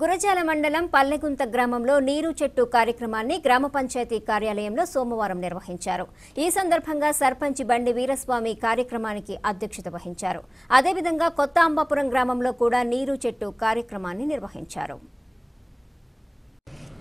గురజాల మండలం పల్లెగుంత గ్రామంలో నీరు చెట్టు కార్యక్రమాన్ని గ్రామ పంచాయతీ కార్యాలయంలో సోమవారం నిర్వహించారు. ఈ సందర్భంగా సర్పంచ్ బండి వీరస్వామి కార్యక్రమానికి అధ్యక్షత వహించారు. అదేవిధంగా కొత్త అంబాపురం గ్రామంలో కూడా నీరు చెట్టు కార్యక్రమాన్ని నిర్వహించారు.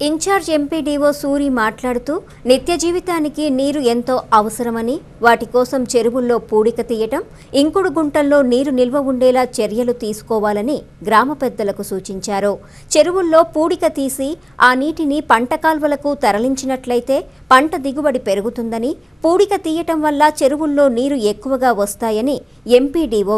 ఇన్ఛార్జ్ ఎంపీడీఓ సూరి మాట్లాడుతూ నిత్య జీవితానికి నీరు ఎంతో అవసరమని వాటి కోసం చెరువుల్లో పూడిక తీయటం ఇంకుడు గుంటల్లో నీరు నిల్వ ఉండేలా చర్యలు తీసుకోవాలని గ్రామ పెద్దలకు సూచించారు. చెరువుల్లో పూడిక తీసి ఆ నీటిని పంట కాల్వలకు తరలించినట్లయితే పంట దిగుబడి పెరుగుతుందని పూడిక తీయటం వల్ల చెరువుల్లో నీరు ఎక్కువగా వస్తాయని ఎంపీడీఓ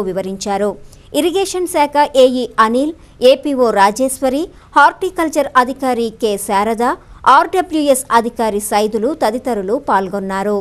వివరించారు. ఇరిగేషన్ శాఖ AE Anil APO Rajeshwari horticulture అధికారి కె శారద ఆర్డబ్ల్యూఎస్ అధికారి సైదులు తదితరులు పాల్గొన్నారు.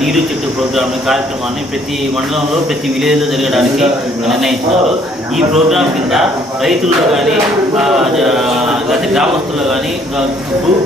నీరు చెట్టు ప్రోగ్రామ్ కార్యక్రమాన్ని ప్రతి మండలంలో ప్రతి విలేజ్లో జరగడానికి నిర్ణయించారు. ఈ ప్రోగ్రాం కింద రైతుల్లో కానీ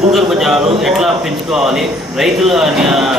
భూగర్భ జలాలు ఎట్లా పెంచుకోవాలి? రైతుల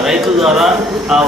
రైతుల ద్వారా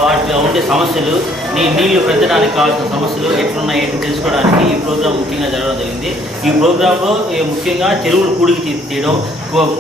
వాటిలో ఉండే సమస్యలు నీ నీళ్ళు పెంచడానికి కావాల్సిన సమస్యలు ఎట్లున్నాయి ఏంటి తెలుసుకోవడానికి ఈ ప్రోగ్రాం ముఖ్యంగా జరగడం జరిగింది. ఈ ప్రోగ్రాంలో ముఖ్యంగా చెరువులు కూడికి తీయడం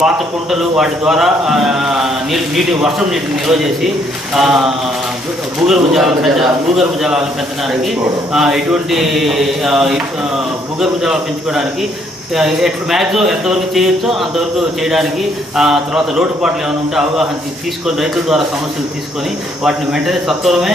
పాత కుంటలు వాటి ద్వారా నీటి నీటి వర్షం నీటిని నిల్వ చేసి భూగర్భ జలాలు పెంచ భూగర్భ జలాలు పెంచడానికి ఎటువంటి భూగర్భ జలాలు పెంచుకోవడానికి ఎట్లా మ్యాక్సిమం ఎంతవరకు చేయొచ్చో అంతవరకు చేయడానికి తర్వాత లోటుపాట్లు ఏమైనా ఉంటే అవగాహన తీసుకొని రైతుల ద్వారా సమస్యలు తీసుకొని వాటిని వెంటనే సత్వరమే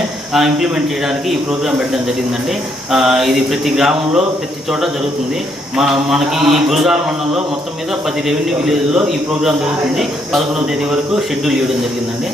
ఇంప్లిమెంట్ చేయడానికి ఈ ప్రోగ్రాం పెట్టడం జరిగిందండి. ఇది ప్రతి గ్రామంలో ప్రతి చోట జరుగుతుంది. మన మనకి ఈ గురజాల మండలంలో మొత్తం మీద పది రెవెన్యూ విలేజ్లో ఈ ప్రోగ్రాం జరుగుతుంది. పదకొండవ తేదీ వరకు షెడ్యూల్ ఇవ్వడం జరిగిందండి.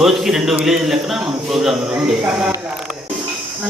రోజుకి రెండు విలేజ్ లెక్కన మనకు ప్రోగ్రాం జరుగుతుంది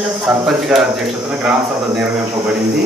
సర్పంచ్ గారి అధ్యక్షతన గ్రామ సభ నిర్వహింపబడింది.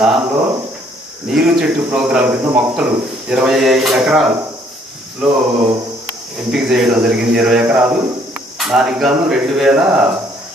దానిలో నీరు చెట్టు ప్రోగ్రాం కింద మొక్కలు ఇరవై ఎకరాల్లో ఎంపిక చేయడం జరిగింది. ఇరవై ఎకరాలు. దానికి గాను రెండు వేల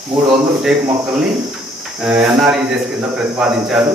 మూడు వందల టేకు మొక్కల్ని ఎన్ఆర్ఈజెస్ కింద ప్రతిపాదించారు.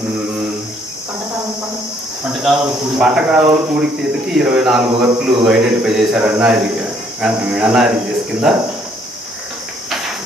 ఉమ్, వంటకాలు కూడి. పంట కాలువలు కూడికి తీతకి ఇరవై నాలుగు వర్కులు ఐడెంటిఫై చేశారు ఎన్ఆర్ఈ ఎన్ఆర్ఈజెస్ కింద.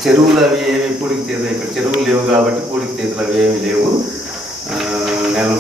చెరువులు అవి ఏమి పూడికి తీరు ఇక్కడ చెరువులు లేవు కాబట్టి పూడికి తీతలు అవి ఏమి లేవు. నేను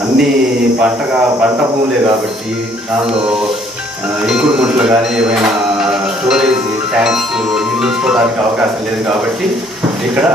అన్ని పంటగా పంట భూములే కాబట్టి దానిలో ఇంకుడు గుంటలు కానీ ఏమైనా స్టోరేజ్ ట్యాంక్స్ నిర్మించుకోవడానికి అవకాశం లేదు కాబట్టి ఇక్కడ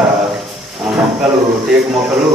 మొక్కలు టేకు మొక్కలు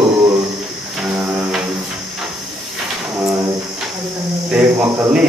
టేకు మొక్కల్ని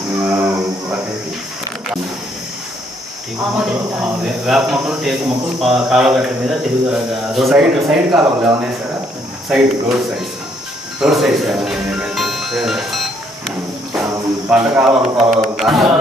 ఆ, వాటిని టేకు మొక్కలు, ఆ, వే- వేప మొక్కలు టేకు మొక్కలు కాలువగట్ల మీద రోడ్డు సైడ్ సైడ్ కాలం ఏమన్నా sir? Side road side road side పంట కాలం కాలువలు, కాలువలు?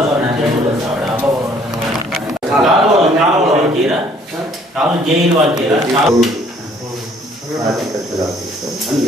కాలువలు జైలు వాళ్ళకిరా? కాలువలు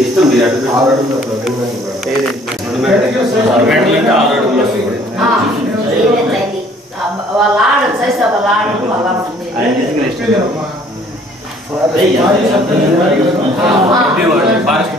ఇష్టం మీరు ఆరు అడుగులు. వాళ్ళ ఆడ చేస్తే ఆడ ఫారెస్ట్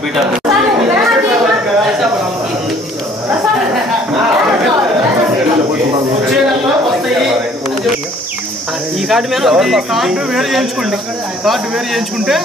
ఈ కార్డు మీద కార్డు వేరు చేయించుకోండి. కార్డు వేరు చేయించుకుంటే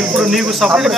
ఇప్పుడు నీకు సపరేట్